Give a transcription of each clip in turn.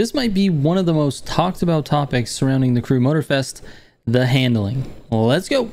This might be one of the most talked about topics surrounding the Crew Motorfest, the handling. Let's go.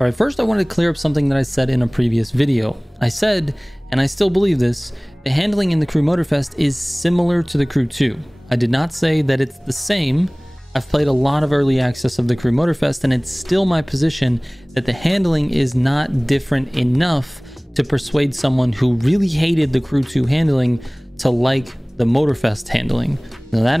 Alright, first I wanted to clear up something that I said in a previous video. I said, and I still believe this, the handling in the Crew Motorfest is similar to the Crew 2. I did not say that it's the same. I've played a lot of early access of the Crew Motorfest and it's still my position that the handling is not different enough to persuade someone who really hated the Crew 2 handling to like the Motorfest handling. Now that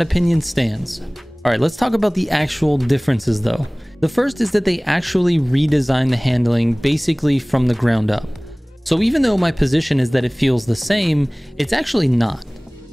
opinion stands. Alright, let's talk about the actual differences though. The first is that they actually redesigned the handling basically from the ground up. So even though my position is that it feels the same, it's actually not.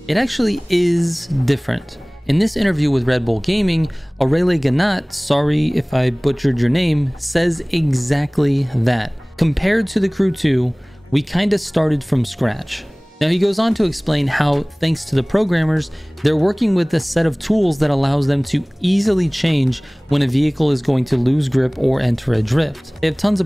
It actually is different. In this interview with Red Bull Gaming, Aurele Ganat, sorry if I butchered your name, says exactly that. Compared to the Crew 2, we kinda started from scratch. Now he goes on to explain how, thanks to the programmers, they're working with a set of tools that allows them to easily change when a vehicle is going to lose grip or enter a drift. They have tons of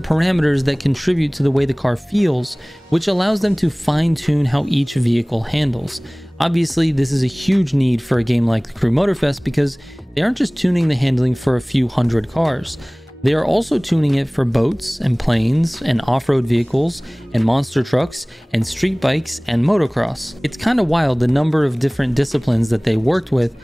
parameters that contribute to the way the car feels, which allows them to fine tune how each vehicle handles. Obviously, this is a huge need for a game like the Crew Motorfest because they aren't just tuning the handling for a few hundred cars. They are also tuning it for boats and planes and off-road vehicles and monster trucks and street bikes and motocross. It's kind of wild the number of different disciplines that they worked with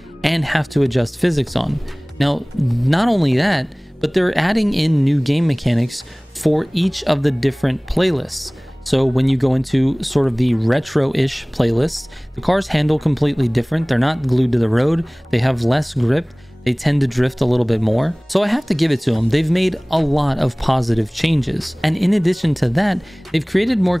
and have to adjust physics on. Now, not only that, but they're adding in new game mechanics for each of the different playlists. So when you go into sort of the retro-ish playlists, the cars handle completely different. They're not glued to the road. They have less grip they tend to drift a little bit more. So I have to give it to them. They've made a lot of positive changes. And in addition to that, they've created more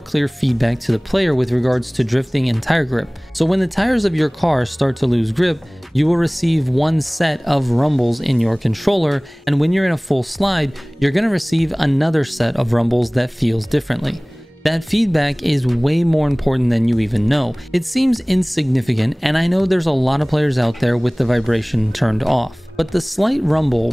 clear feedback to the player with regards to drifting and tire grip. So when the tires of your car start to lose grip, you will receive one set of rumbles in your controller. And when you're in a full slide, you're going to receive another set of rumbles that feels differently. That feedback is way more important than you even know. It seems insignificant, and I know there's a lot of players out there with the vibration turned off. But the slight rumble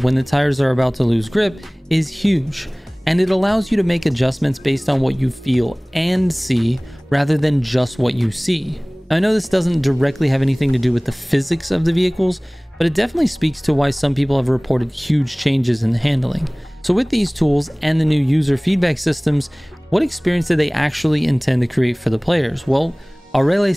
when the tires are about to lose grip is huge, and it allows you to make adjustments based on what you feel and see rather than just what you see. I know this doesn't directly have anything to do with the physics of the vehicles, but it definitely speaks to why some people have reported huge changes in the handling. So with these tools and the new user feedback systems, what experience did they actually intend to create for the players? Well, Aurele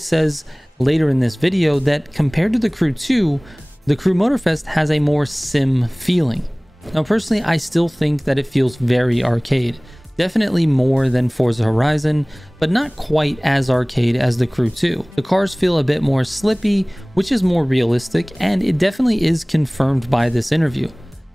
says later in this video that compared to the Crew 2, the Crew Motorfest has a more sim feeling. Now personally, I still think that it feels very arcade. Definitely more than Forza Horizon, but not quite as arcade as the Crew 2. The cars feel a bit more slippy, which is more realistic, and it definitely is confirmed by this interview.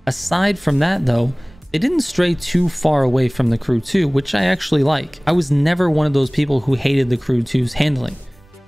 Aside from that though, they didn't stray too far away from the Crew 2, which I actually like. I was never one of those people who hated the Crew 2's handling.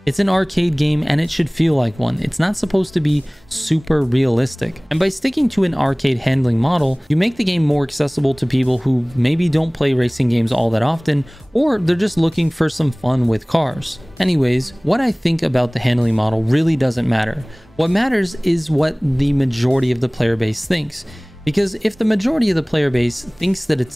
It's an arcade game and it should feel like one. It's not supposed to be super realistic. And by sticking to an arcade handling model, you make the game more accessible to people who maybe don't play racing games all that often, or they're just looking for some fun with cars. Anyways, what I think about the handling model really doesn't matter. What matters is what the majority of the player base thinks. Because if the majority of the player base thinks that it's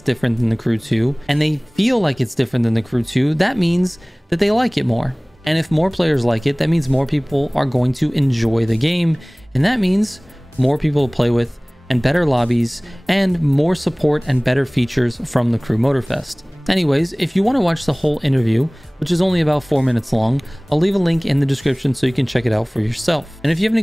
different than the Crew 2, and they feel like it's different than the Crew 2, that means that they like it more. And if more players like it, that means more people are going to enjoy the game, and that means more people to play with, and better lobbies, and more support and better features from the Crew Motorfest. Anyways, if you want to watch the whole interview, which is only about 4 minutes long, I'll leave a link in the description so you can check it out for yourself. And if you have any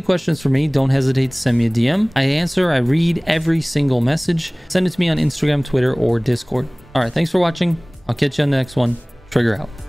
questions for me, don't hesitate to send me a DM. I answer, I read every single message. Send it to me on Instagram, Twitter, or Discord. Alright, thanks for watching. I'll catch you on the next one. Trigger out.